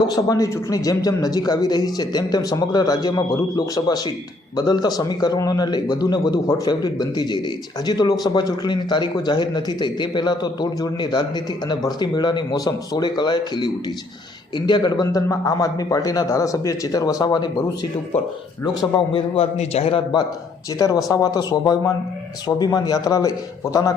લોકસભાની ચૂંટણી જેમ જેમ નજીક આવી રહી છે, તેમ તેમ સમગ્ર રાજ્યમાં ભરૂચ લોકસભા સીટ બદલતા સમીકરણોને લઈ વધુને વધુ હોટ ફેવરિટ બનતી જઈ રહી છે. હજી તો લોકસભા ચૂંટણીની તારીખો જાહેર નથી થઈ, તે પહેલાં તો તોડજોડની રાજનીતિ અને ભરતી મેળાની મોસમ સોળે કલાએ ખીલી ઉઠી છે. ઇન્ડિયા ગઠબંધનમાં આમ આદમી પાર્ટીના ધારાસભ્ય ચેતર વસાવાની ભરૂચ સીટ ઉપર લોકસભા ઉમેદવારની જાહેરાત બાદ ચેતર વસાવા તો સ્વાભિમાન સ્વાભિમાન યાત્રા લઈ પોતાના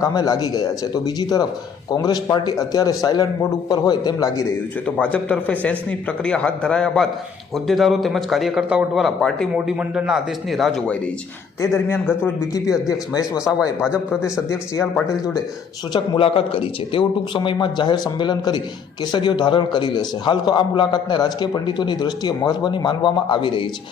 કામે લાગી ગયા છે. તો બીજી તરફ કોંગ્રેસ પાર્ટી અત્યારે સાયલન્ટ મોડ ઉપર હોય તેમ લાગી રહ્યું છે. તો ભાજપ તરફે સેન્સની પ્રક્રિયા હાથ ધરાયા બાદ હોદ્દેદારો તેમજ કાર્યકર્તાઓ દ્વારા પાર્ટી મોડી મંડળના આદેશની રાહ જોવાઈ રહી છે. તે દરમિયાન ગતરોજ બીટીપી અધ્યક્ષ મહેશ વસાવાએ ભાજપ પ્રદેશ અધ્યક્ષ સી આર પાટીલ જોડે સૂચક મુલાકાત કરી છે. તેઓ ટૂંક સમયમાં જાહેર સંમેલન કરી કેસરીઓ ધારણ કરી લેશે. હાલ તો આ મુલાકાતને રાજકીય પંડિતોની દ્રષ્ટિએ મહત્વની માનવામાં આવી રહી છે.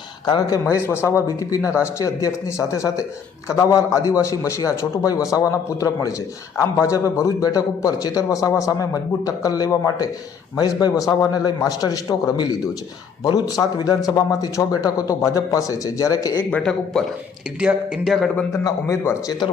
કારણ કે મહેશ વસાવા બીટીપીના રાષ્ટ્રીય અધ્યક્ષની સાથે સાથે કદાવાર આદિવાસી મસીહા છોટુભાઈ વસાવાના પુત્ર પણ છે. આમ ભાજપે ભરૂચ બેઠક ઉપર ચેતર વસાવા સામે મજબૂત ટક્કર લેવા માટે મહેશભાઈ વસાવાને લઈ માસ્ટર સ્ટોક રમી લીધો છે. ભરૂચ સાત વિધાનસભામાંથી છ બેઠકો તો ભાજપ પાસે છે. જ્યારે કે એક બેઠક ઉપર ઇન્ડિયા ઇન્ડિયા ગઠબંધનના ઉમેદવાર ચેતર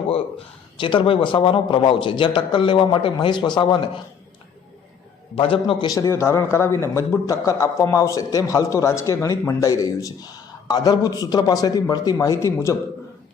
ચેતરભાઈ વસાવાનો પ્રભાવ છે. જ્યાં ટક્કર લેવા માટે મહેશ વસાવાને ભાજપનો કેસરીઓ ધારણ કરાવીને મજબૂત ટક્કર આપવામાં આવશે તેમ હાલ તો રાજકીય ગણિત મંડાઈ રહ્યું છે. આધારભૂત સૂત્ર પાસેથી મળતી માહિતી મુજબ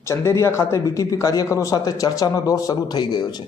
ચંદેરિયા ખાતે બીટીપી કાર્યકરો સાથે ચર્ચાનો દોર શરૂ થઈ ગયો છે.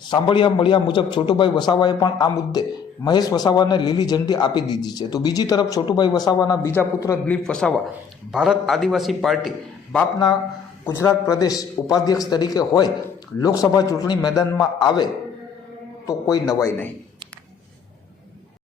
સાંભળ્યા મળ્યા મુજબ છોટુભાઈ વસાવાએ પણ આ મુદ્દે મહેશ વસાવાને લીલી ઝંડી આપી દીધી છે. તો બીજી તરફ છોટુભાઈ વસાવાના બીજા પુત્ર દિલીપ વસાવા ભારત આદિવાસી પાર્ટી બાપના ગુજરાત પ્રદેશ ઉપાધ્યક્ષ તરીકે હોય, લોકસભા ચૂંટણી મેદાનમાં આવે તો કોઈ નવાઈ નહીં.